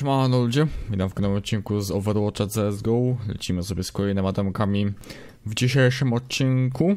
Siemano ludzie, witam w kolejnym odcinku z Overwatcha CSGO. Lecimy sobie z kolejnymi atomkami w dzisiejszym odcinku.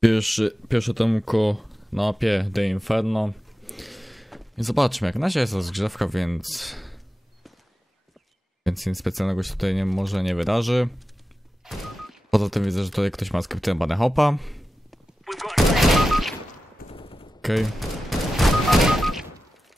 Pierwszy, pierwsze temko na mapie The Inferno. I zobaczmy, jak na razie jest rozgrzewka, więc... Więc nic specjalnego się tutaj nie, może nie wydarzy. Poza tym widzę, że tutaj ktoś ma skryptę Banehopa. Okej.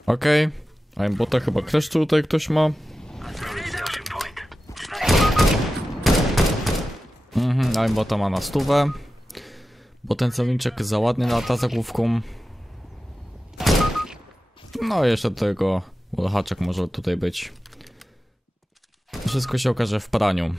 Okej. A bota chyba też tutaj ktoś ma. Mhm, aimbota ma na stówę. Bo ten celowniczek za lata za główką. No jeszcze tego ulhaczek może tutaj być. Wszystko się okaże w praniu.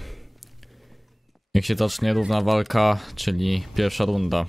Niech się zacznie równa walka, czyli pierwsza runda.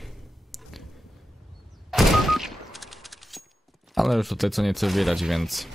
Ale już tutaj co nieco widać, więc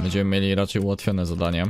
będziemy mieli raczej ułatwione zadanie.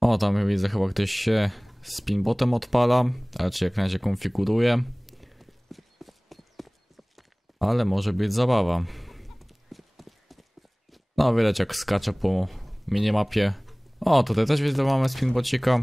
O, tam widzę chyba ktoś się spinbotem odpala, a czy jak na razie konfiguruje. Ale może być zabawa. No widać jak skacze po minimapie. O, tutaj też widzę, mamy spinbocika.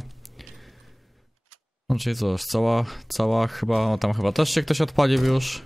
No czyli co, cała, cała chyba, o tam chyba też się ktoś odpalił już.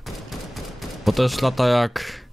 Bo też lata jak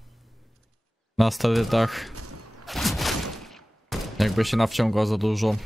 na sterydach. Jakby się nawciągał za dużo.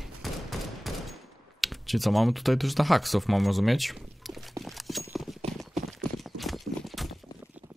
Czyli co, mamy tutaj dużo haksów, mam rozumieć.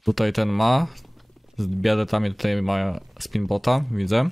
Tutaj ten ma. Z biadetami tutaj ma spinbota, widzę.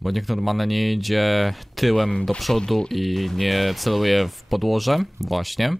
Bo nikt normalnie nie idzie tyłem do przodu i nie celuje w podłoże. Właśnie.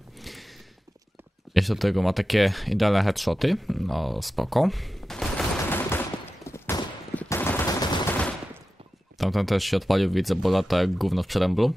Jeszcze do tego ma takie idealne headshoty. No spoko. Tamten też się odpalił, widzę, bo lata jak gówno w przeręblu.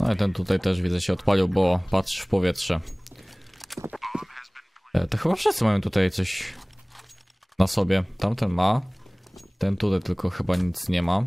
No i ten tutaj też widzę się odpalił, bo patrzy w powietrze. E, to chyba wszyscy mają tutaj coś na sobie. Tamten ma. Ten tutaj tylko chyba nic nie ma.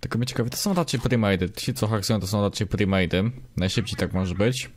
Tylko mnie ciekawi, to są raczej premade. Ci co haksują to są raczej premade. Najszybciej tak może być.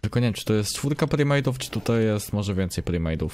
Tylko nie wiem, czy to jest czwórka premade'ów, czy tutaj jest może więcej premade'ów.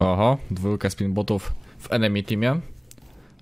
Oho, dwójka spinbotów w enemy teamie.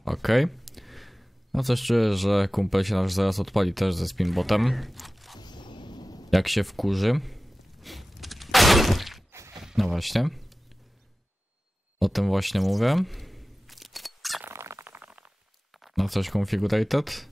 Okej. Okay. No coś czuję, że kumpel się nasz zaraz odpali też ze spinbotem. Jak się wkurzy. No właśnie. O tym właśnie mówię. No coś configurated.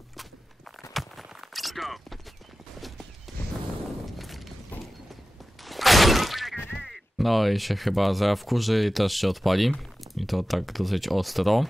No i się chyba zaraz wkurzy i też się odpali. I to tak dosyć ostro.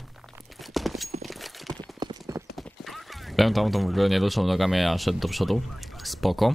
Pamiętam tam w ogóle nie ruszał nogami, a szedł do przodu. Spoko.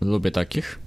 Lubię takich.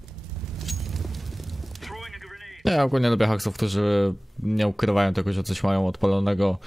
Ja ogólnie lubię haksów, którzy nie ukrywają tego, że coś mają odpalonego,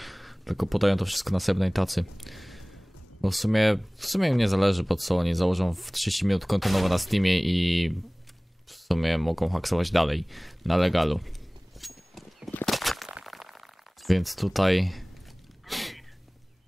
tylko podają to wszystko na srebrnej tacy. Bo w sumie, w sumie im nie zależy po co oni założą w 30 minut kontynuowo na Steamie i w sumie mogą haksować dalej na legalu. Więc tutaj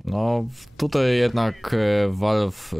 no tutaj jednak e, Valve e,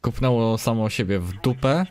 kupnęło samo siebie w dupę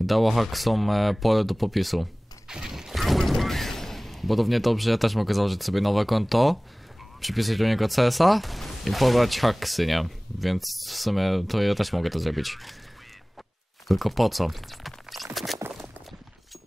i dało haksom e, pole do popisu. Bo równie dobrze ja też mogę założyć sobie nowe konto, przypisać do niego CS-a i pobrać haksy, nie? Więc w sumie to ja też mogę to zrobić. Tylko po co?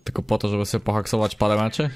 Tylko po to, żeby sobie pohaksować parę meczy?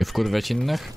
I wkurwiać innych?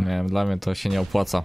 Nie wiem, dla mnie to się nie opłaca.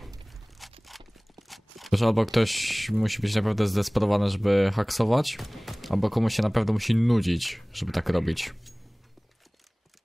Już albo ktoś musi być naprawdę zdesperowany, żeby haksować, albo komuś się naprawdę musi nudzić, żeby tak robić.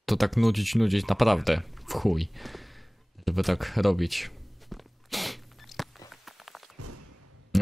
To tak nudzić, nudzić naprawdę, w chuj, żeby tak robić.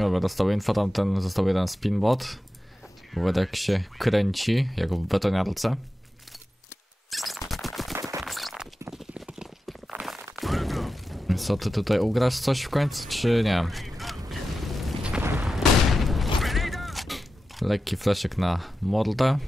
Dobra, dostał info, tam ten został jeden spinbot. Bo jak się kręci, jak w betoniarce. Co, ty tutaj ugrasz coś w końcu, czy nie? Lekki fleszek na mordę.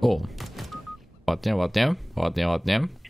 O! Ładnie, ładnie, ładnie, ładnie.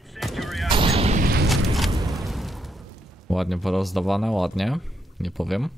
Ładnie porozdawane, ładnie. Nie powiem.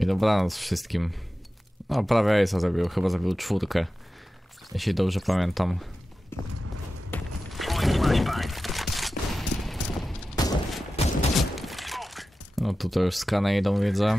I dobranoc wszystkim. No, prawie Ace'a zabił. Chyba zabił czwórkę. Jeśli dobrze pamiętam. No tutaj już skany idą, widzę.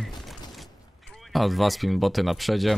A dwa spinboty na przedzie.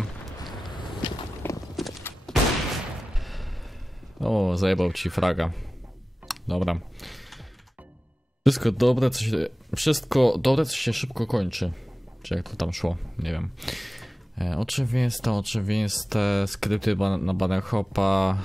O, zajebał ci fraga. Dobra. Wszystko dobre, co się... Wszystko dobre, co się szybko kończy. Czy jak to tam szło? Nie wiem. E, oczywiste, oczywiste. Skrypty ba na banner hopa.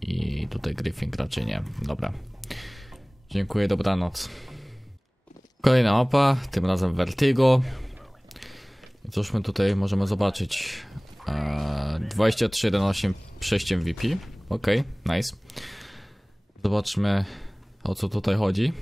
I tutaj Griffin raczej nie. Dobra. Dziękuję, dobranoc. Kolejna mapa, tym razem Vertigo. I cóż my tutaj możemy zobaczyć? Eee, 23.11 przejściem VP. Ok, nice. Zobaczmy o co tutaj chodzi.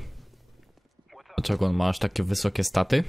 Dlaczego on ma aż takie wysokie staty?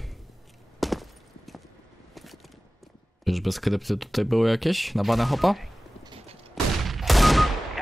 Już bez skrypty tutaj były jakieś na bana hopa?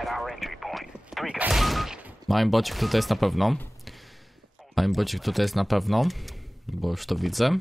At our entry point. Three guys. Mają bocik tutaj jest na pewno. Mają bocik tutaj jest na pewno. Bo już to widzę.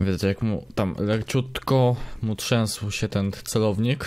Wiecie, jak mu tam leciutko mu trzęsł się ten celownik.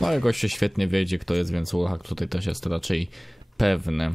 No i goście świetnie wiedzie kto jest, więc Ulhak tutaj też jest raczej pewny.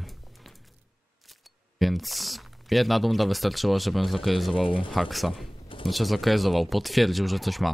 Więc jedna dunda wystarczyła, żebym zlokalizował Haxa. Znaczy zlokalizował, potwierdził, że coś ma.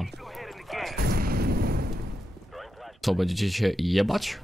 Co, będziecie się jebać?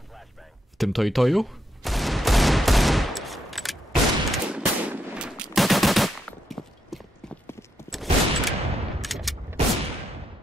W tym to i toju?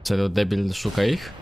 Serio debil szuka ich?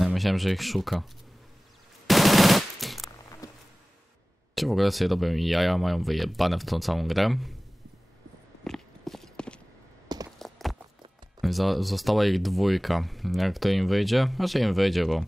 Ja myślałem, że ich szuka. Czy w ogóle sobie robią jaja, mają wyjebane w tą całą grę? Została ich dwójka. Jak to im wyjdzie? Znaczy im wyjdzie, bo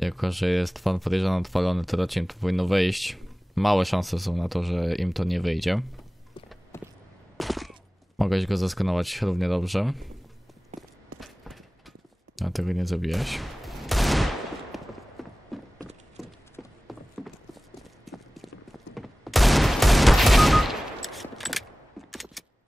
jako, że jest fan podejrzany odpalony, to raczej im to powinno wejść. Małe szanse są na to, że im to nie wyjdzie. Mogłeś go zaskanować równie dobrze. A tego nie zrobiłeś.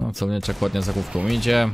No, celniczek ładnie za główką idzie.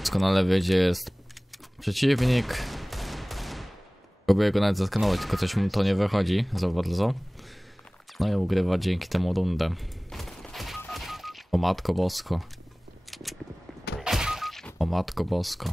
Doskonale wie, gdzie jest przeciwnik. Próbuję go nawet zaskanować, tylko coś mu to nie wychodzi za bardzo. No i ugrywa dzięki temu rundę. O matko bosko. O matko bosko.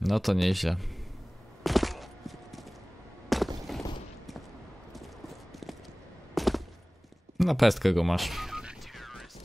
No to nieźle. Na pestkę go masz.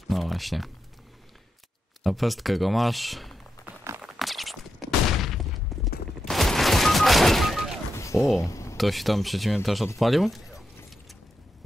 No właśnie. Na pestkę go masz. O, ktoś tam przeciwnie też odpalił?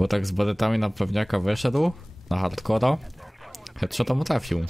Bo tak z badetami na pewniaka wyszedł. Na hardcora. Headshota mu trafił.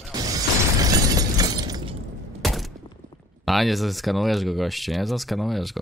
A, nie zaskanujesz go, gościu, nie zaskanujesz go.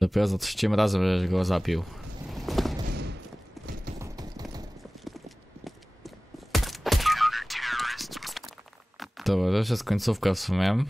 Dopiero za trzecim razem, żeś go zabił. Dobra, to już jest końcówka w sumie.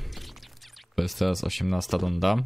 To jest teraz 18 runda.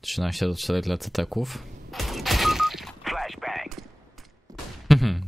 13 do 4 dla ceteków.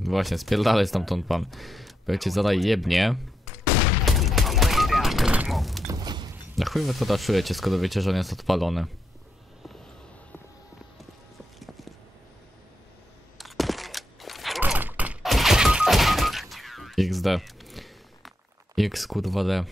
Właśnie, spierdalaj stamtąd pan. Bo cię zadaj jebnie, na chuj wy to daszujecie, skoro wiecie, że on jest odpalony. XD. X kurwa D.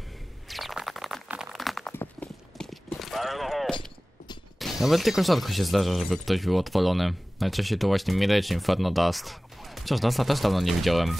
Nawet tylko rzadko się zdarza, żeby ktoś był odpalony. Najczęściej to właśnie Mirage Inferno Dust. Chociaż Dusta też dawno nie widziałem.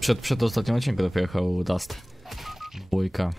Przed, przed ostatnim odcinkiem dopiero Dust. Dwójka.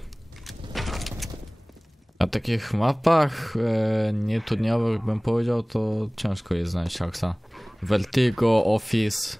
Na takich mapach e, nieturniejowych bym powiedział, to ciężko jest znaleźć Haxa. Vertigo, Office,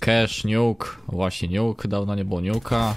Cash, Nuke, właśnie Nuke, dawno nie było Nuke'a.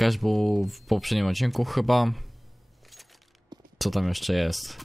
Cash był w poprzednim odcinku chyba. Co tam jeszcze jest?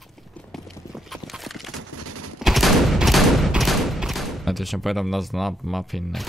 Nawet już nie pamiętam na mapy innej.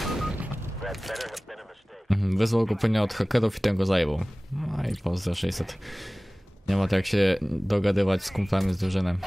Mhm, Wyzwał go pewnie od hakerów i ten go zajebał. No i pozdro 600. Nie ma to jak się dogadywać z kumplami z drużyny.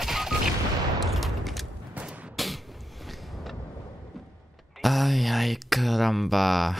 Ajaj, karamba.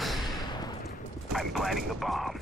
I'm planting the bomb.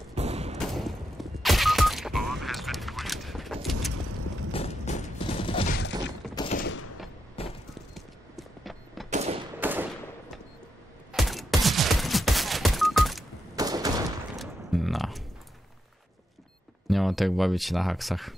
Tak bawić się na haksach.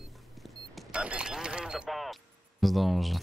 Zdążę.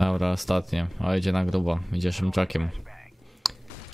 Dobra, ostatnie. O, idzie na grubo. Idzie szymczakiem.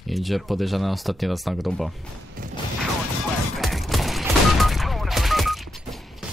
Idzie podejrzany ostatni raz na grubo.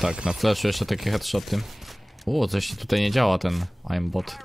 Tak, na flashu jeszcze takie headshoty. O, coś tutaj nie działa ten aimbot.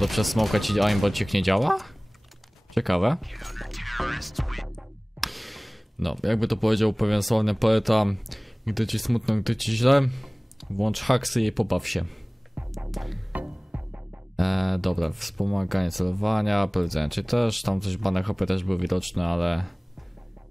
To przez smoka ci aimbotcik nie działa? Ciekawe. No, jakby to powiedział pewien sławny poeta, gdy ci smutno, gdy ci źle, włącz haksy i pobaw się. E, dobra, wspomaganie celowania, powiedzenie czy też, tam coś bane hopy też były widoczne, ale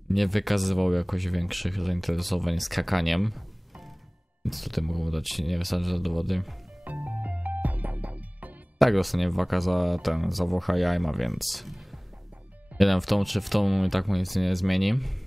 nie wykazywał jakoś większych zainteresowań skakaniem. Więc tutaj mogą dać niewystarczające dowody. Tak dostanie waka za ten, za Wocha Jajma, więc jeden w tą czy w tą i tak mu nic nie zmieni.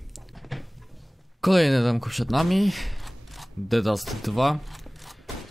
Kolejny damko przed nami. The Dust 2.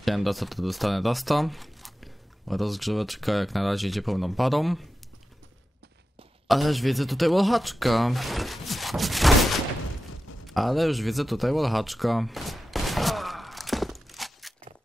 Chciałem Dusta, to dostanę Dusta. Rozgrzeweczka jak na razie idzie pełną parą. Ależ widzę tutaj wallhaczka. Ale już widzę tutaj wallhaczka.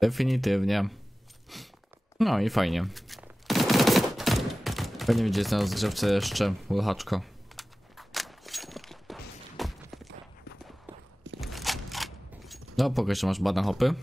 Definitywnie. No i fajnie. Fajnie widzieć na rozgrzewce jeszcze wallhaczka. No, pokaż, że masz badane hopy.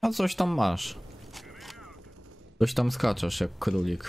A coś tam masz. Coś tam skaczesz jak królik.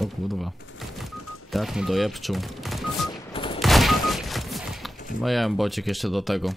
O kurwa. Tak mu dojebczył. No ja bocik jeszcze do tego.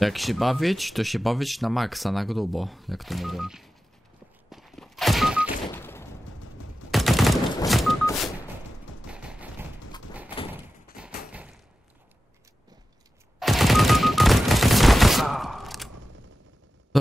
Jak się bawić, to się bawić na maksa, na grubo, jak to mówią.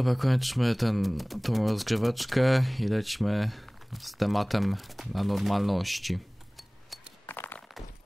Dobra, kończmy ten, tą rozgrzeweczkę i lećmy z tematem na normalności.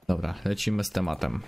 Dobra, lecimy z tematem.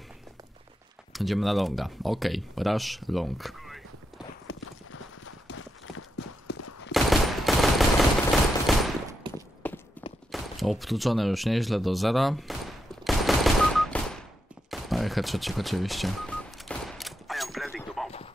Idziemy na longa. Ok, rush long. Obtłuczone już nieźle do zera. I headshotcik oczywiście. I am planting the bomb.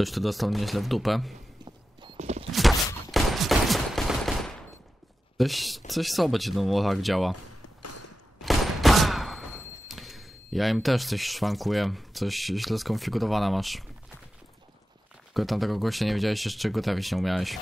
Ktoś tu dostał nieźle w dupę. Coś, coś słabo ci ten wallhack działa. Ja im też coś szwankuje. Coś źle skonfigurowane masz. Tylko tamtego gościa nie wiedziałeś jeszcze trafić nie umiałeś.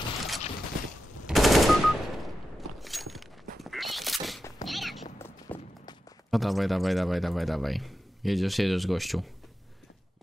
No dawaj, dawaj, dawaj, dawaj, dawaj. Jedziesz, jedziesz gościu.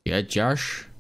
Jedziesz?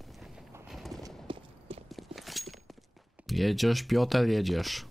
Jedziesz, Piotr, jedziesz.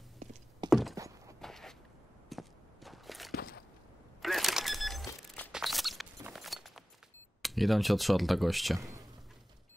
Idą cię od shorta goście.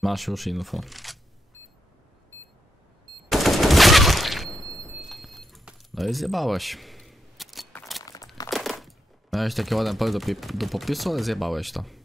Masz już info. No i zjebałeś. Miałeś takie ładne pole do, do popisu, ale zjebałeś to.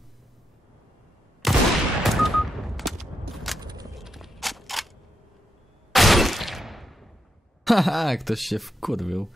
Haha, ktoś się wkurwił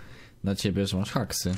na ciebie, że masz haksy.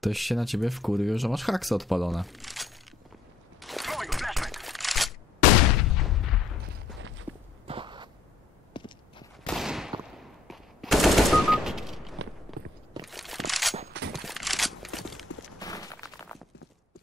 Ktoś się na ciebie wkurwił, że masz haksy odpalone.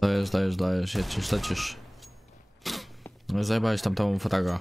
Dajesz, dajesz, dajesz, lecisz, lecisz. Zajebałeś tam tą fotaga.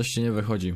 Coś ci nie wychodzi.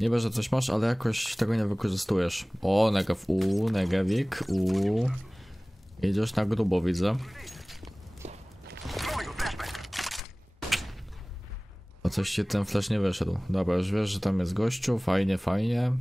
Niby, że coś masz, ale jakoś tego nie wykorzystujesz. O, negew, u, negewik, u. Jedziesz na grubo, widzę. A coś ci ten flash nie wyszedł. Dobra, już wiesz, że tam jest gościu, fajnie, fajnie.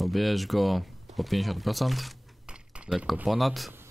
Obierz go po 50%. Lekko ponad.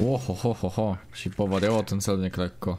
Ło, ho, ho, ho. Ci powariało ten celnik lekko.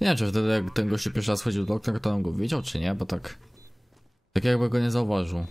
Nie wiem, czy wtedy jak ten gościu pierwszy raz chodził do okna, to on go widział, czy nie, bo tak... Tak jakby go nie zauważył.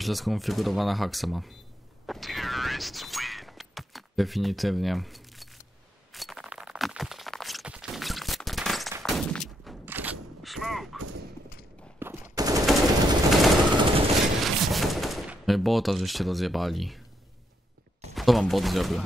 Źle skonfigurowana haksa ma. Definitywnie. Bota żeście rozjebali. Co wam bot zrobił?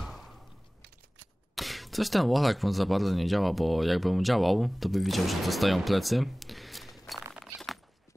Coś ten Wallach mu za bardzo nie działa, bo jakby mu działał, to by widział, że dostają plecy.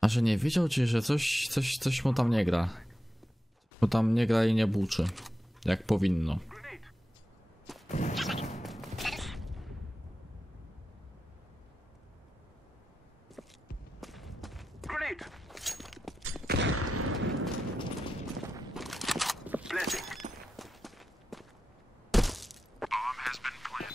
A że nie widział, czyli że coś, coś, coś mu tam nie gra. Bo tam nie gra i nie buczy. Jak powinno.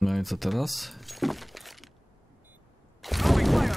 No i co teraz? Throwing fire.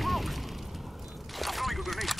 Smoke. I'm throwing a grenade.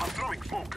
I'm throwing smoke.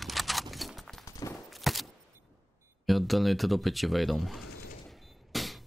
I od dolnej te dupy ci wejdą.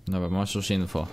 Dobra, masz już info.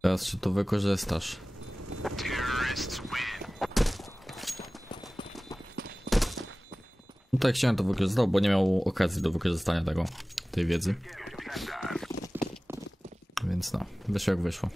Teraz czy to wykorzystasz? No tak chciałem to wykorzystał, bo nie miał okazji do wykorzystania tego, tej wiedzy. Więc no, wyszło jak wyszło.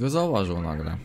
Go zauważył nagle.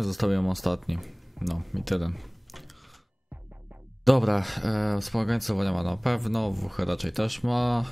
Zostawiam ostatni. No, i tyle. Dobra, e, wspomagańcowania ma na pewno, WH raczej też ma.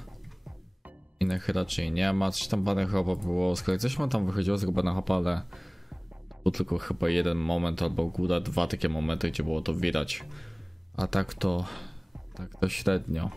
Innych raczej nie ma. Coś tam banych chyba było, kolei coś ma tam wychodziło z banych hopa, ale był tylko chyba jeden moment albo góra dwa takie momenty, gdzie było to widać. A tak to, tak to średnio.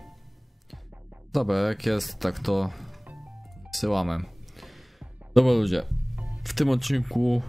Dobra, jak jest, tak to wysyłamy. Dobra ludzie, w tym odcinku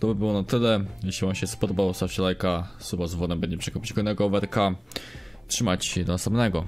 to by było na tyle. Jeśli wam się spodobało, stawcie lajka, suba z dzwonem, będzie przekopić kolejnego overka. Trzymajcie się do następnego.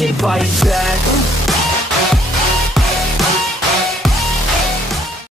Fucking fight back?